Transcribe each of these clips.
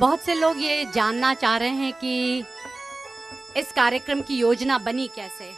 बहुत से लोग ये जानना चाह रहे हैं कि इस कार्यक्रम की योजना बनी कैसे?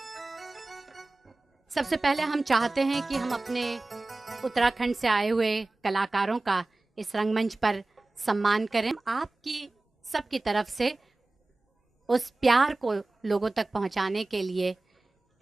सबसे पहले हम चाहते हैं कि हम अपने उत्तराखंड से आए हुए कलाकारों का इस रंगमंच पर सम्मान करें। आपकी सबकी तरफ़ से उस प्यार को लोगों तक पहुँचाने के लिए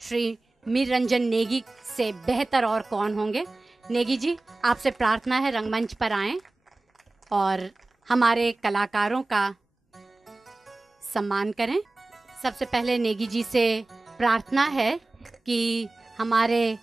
श्री मीर रंजन नेगी से बेहतर और कौन होंगे? नेगी जी, आपसे प्रार्थना है रंगमंच पर आएँ और हमारे कलाकारों का सम्मान करें। सबसे पहले नेगी जी से प्रार्थना है कि हमारे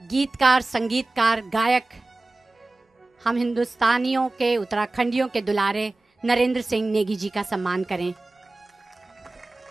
गीतकार, संगीतकार, गायक, हम हिंदुस्तानियों के, उत्तराखंडियों के दुलारे नरेंद्र सिंह नेगी जी का सम्मान करें।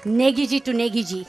नेगी जी टू नेगी जी।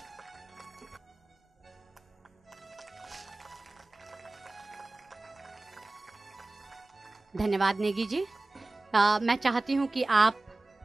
धन्यवाद नेगी जी। आ, मैं चाहती हूँ कि आप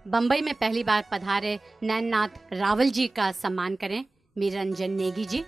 बम्बई में पहली बार पधारे नैननाथ रावल जी का सम्मान करें। मीरंजन नेगी जी।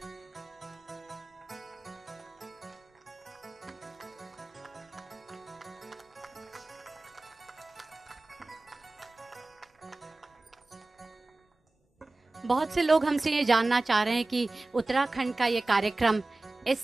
बहुत से लोग हमसे ये जानना चाह रहे हैं कि उत्तराखंड का ये कार्यक्रम इस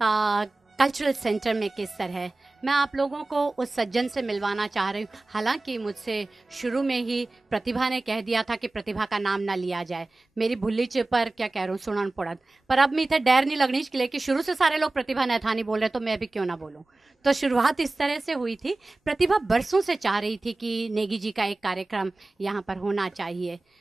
कल्चरल सेंटर में किस तरह है। मैं आप लोगों को उस सज्जन से मिलवाना चाह रही हूँ। हालाँकि मुझसे शुरू में ही प्रतिभा ने कह दिया था कि प्रतिभा का नाम ना लिया जाए। मेरी भुल्ली पर क्या कह रहा हूँ, सुनन पड़त पर अब मैं इतने डर नहीं लगनी इसके कि शुरू से सारे लोग प्रतिभा नैथानी बोल रहे तो मैं अभी क्यों ना बोलूँ? तो शुरुआत इस तरह से हुई थी। प्रतिभा बरसों से चाह रही थी कि नेगी जी का एक कार्यक्रम यहाँ पर होना चाहिए।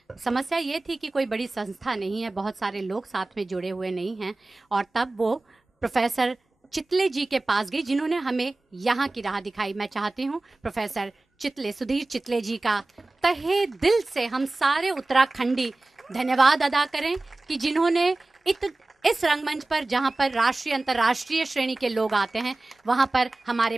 समस्या ये थी कि कोई बड़ी संस्था नहीं है, बहुत सारे लोग साथ में जुड़े हुए नहीं हैं, और तब वो प्रोफेसर चितले जी के पास गई, जिन्होंने हमें यहाँ की राह दिखाई। मैं चाहती हूँ, प्रोफेसर चितले, सुधीर चितले जी का तहे दिल से हम सारे उत्तराखंडी धन्यवाद अदा करें कि जिन्होंने इत, इस रंगमंच पर, जहाँ पर राष्ट्रीय, अंतर्राष्ट्रीय श्रेणी के लोग आते हैं, वहाँ पर हमारे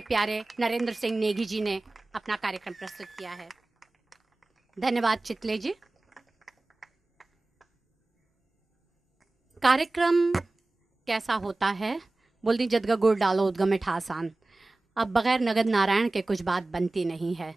प्यारे नरेंद्र सिंह नेगी जी ने अपना कार्यक्रम प्रस्तुत किया है। धन्यवाद चितले जी। कार्यक्रम कैसा होता है? बोलती जदगा गुड़ डालो उदगा मिठा आसान। अब बगैर नगद नारायण के कुछ बात बनती नहीं है।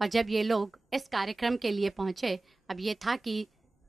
और जब ये लोग इस कार्यक्रम के लिए पहुँचे, अब ये था कि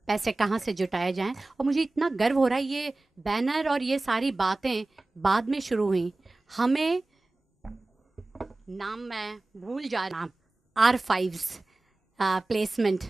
पैसे कहाँ से जुटाए जाएँ। और मुझे इतना गर्व हो रहा है, ये बैनर और ये सारी बातें बाद में शुरू हुई। हमें नाम मैं भूल जा नाम, आर फाइव्स प्लेसमेंट।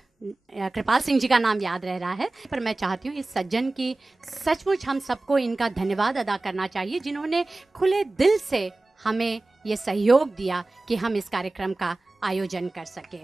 कृपाल सिंह जी का नाम याद रह रहा है, पर मैं चाहती हूँ इस सज्जन की सचमुच हम सबको इनका धन्यवाद अदा करना चाहिए, जिन्होंने खुले दिल से हमें ये सहयोग दिया कि हम इस कार्यक्रम का आयोजन कर सके।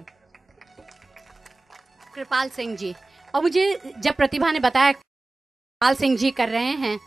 कृपाल सिंह जी, और मुझे जब प्रतिभा ने बताया कृपाल सिंह जी कर रहे हैं,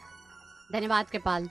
धन्यवाद कृपाल।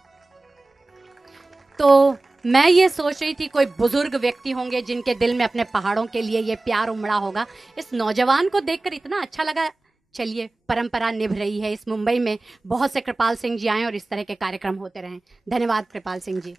तो मैं ये सोच रही थी कोई बुज़ुर्ग व्यक्ति होंगे जिनके दिल में अपने पहाड़ों के लिए ये प्यार उमड़ा होगा। इस नौजवान को देखकर इतना अच्छा लगा। चलिए परंपरा निभ रही है इस मुंबई में। बहुत से कृपाल सिंह जी आए और इस तरह के कार्यक्रम होते रहें। धन्यवाद कृपाल सिंह जी।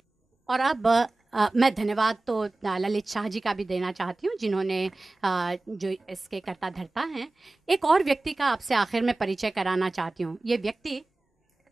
और अब आ, मैं धन्यवाद तो ललित शाह जी का भी देना चाहती हूँ जिन्होंने जो इसके करता धरता हैं। एक और व्यक्ति का आपसे आखिर में परिचय कराना चाहती हूँ। ये व्यक्ति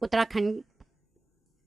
उत्तराखंड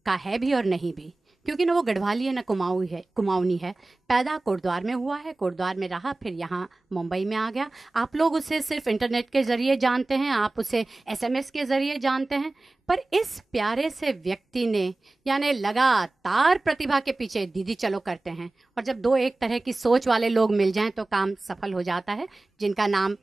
का है भी और नहीं भी। क्योंकि ना वो गढ़वाली है, ना कुमाऊ है, कुमाऊनी है। पैदा कोटद्वार में हुआ है, कोटद्वार में रहा, फिर यहाँ मुंबई में आ गया। आप लोग उसे सिर्फ़ इंटरनेट के ज़रिए जानते हैं, आप उसे एसएमएस के ज़रिए जानते हैं, पर इस प्यारे से व्यक्ति ने, यानी लगातार प्रतिभा के पीछे दीदी चलो करते हैं। और जब दो एक तरह की सोच वाले लोग मिल जाएँ तो काम सफल हो जाता है। जिनका नाम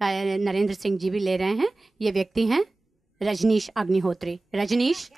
नरेंद्र सिंह जी भी ले रहे हैं, ये व्यक्ति हैं रजनीश अग्निहोत्री। रजनीश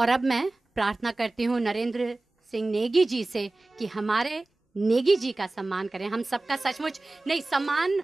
और अब मैं प्रार्थना करती हूँ नरेंद्र सिंह नेगी जी से कि हमारे नेगी जी का सम्मान करें। हम सबका सचमुच नहीं सम्मान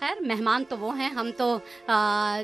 खैर मेहमान तो वो हैं हम तो आ,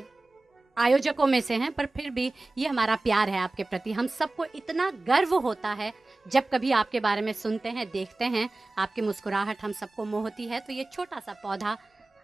आयोजकों में से हैं पर फिर भी ये हमारा प्यार है आपके प्रति। हम सबको इतना गर्व होता है जब कभी आपके बारे में सुनते हैं देखते हैं आपकी मुस्कुराहट हम सबको मोहती है। तो ये छोटा सा पौधा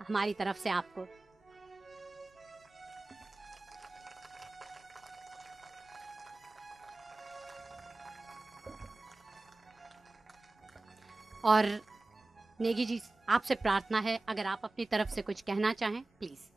हमारी तरफ़ से आपको और नेगी जी, आपसे प्रार्थना है, अगर आप अपनी तरफ़ से कुछ कहना चाहें प्लीज़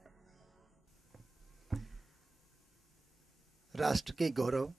राष्ट्र के गौरव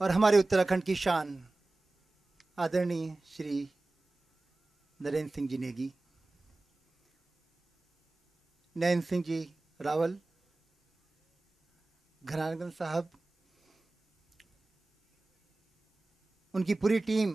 और हमारे उत्तराखंड की शान, आदरणीय श्री नरेंद्र सिंह जी नेगी। नरेंद्र सिंह जी रावल घरानगंज साहब उनकी पूरी टीम,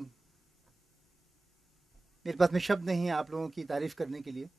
मेरे पास में शब्द नहीं है आप लोगों की तारीफ़ करने के लिए।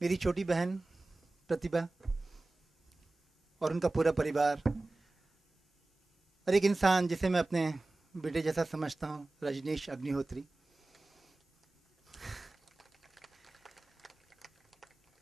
मेरी छोटी बहन प्रतिभा और उनका पूरा परिवार और एक इंसान जिसे मैं अपने बेटे जैसा समझता हूँ, रजनीश अग्निहोत्री।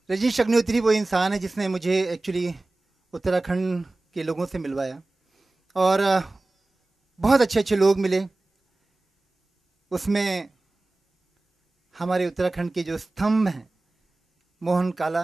रजनीश अग्निहोत्री वो इंसान है जिसने मुझे एक्चुअली उत्तराखंड के लोगों से मिलवाया और बहुत अच्छे अच्छे लोग मिले। उसमें हमारे उत्तराखंड के जो स्तंभ हैं, मोहन काला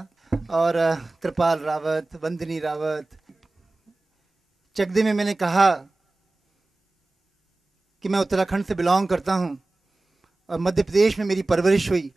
और कृपाल रावत, वंदनी रावत, चकदे में मैंने कहा कि मैं उत्तराखंड से बिलोंग करता हूँ और मध्य प्रदेश में मेरी परवरिश हुई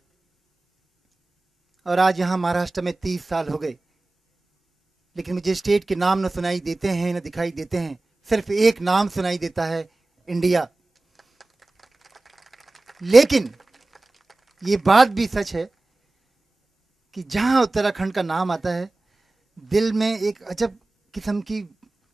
और आज यहाँ महाराष्ट्र में तीस साल हो गए। लेकिन मुझे स्टेट के नाम न सुनाई देते हैं, न दिखाई देते हैं। सिर्फ़ एक नाम सुनाई देता है, इंडिया। लेकिन ये बात भी सच है कि जहाँ उत्तराखंड का नाम आता है, दिल में एक अजब किस्म की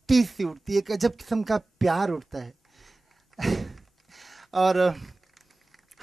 टीस सी उठती है, एक अजब किस्म का प्यार उठता है। और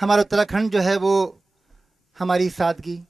हमारा उत्तराखंड जो है वो हमारी सादगी,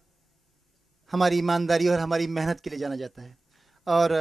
हमारी ईमानदारी और हमारी मेहनत के लिए जाना जाता है। और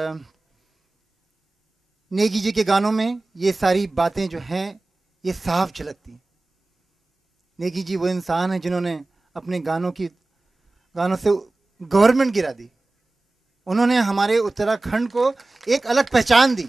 नेगी जी के गानों में ये सारी बातें जो हैं, ये साफ़ झलकती हैं। नेगी जी वो इंसान है जिन्होंने अपने गानों की, गानों से गवर्नमेंट गिरा दी। उन्होंने हमारे उत्तराखंड को एक अलग पहचान दी।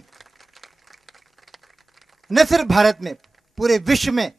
न सिर्फ़ भारत में, पूरे विश्व में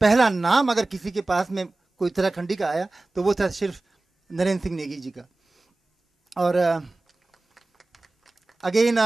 पहला नाम अगर किसी के पास में कोई उत्तराखंडी का आया तो वो था सिर्फ़ नरेंद्र सिंह नेगी जी का। और अगेन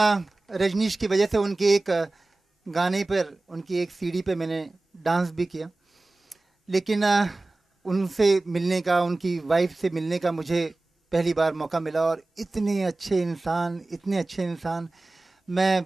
रजनीश की वजह से उनके एक गाने पर उनकी एक सीडी पे मैंने डांस भी किया। लेकिन उनसे मिलने का उनकी वाइफ से मिलने का मुझे पहली बार मौका मिला और इतने अच्छे इंसान इतने अच्छे इंसान। मैं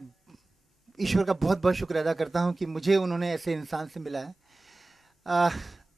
ईश्वर का बहुत बहुत शुक्र अदा करता हूँ कि मुझे उन्होंने ऐसे इंसान से मिला है। आ,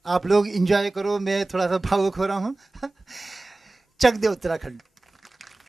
आप लोग इंजॉय करो मैं थोड़ा सा भावुक हो रहा हूँ। चक दे उत्तराखंड।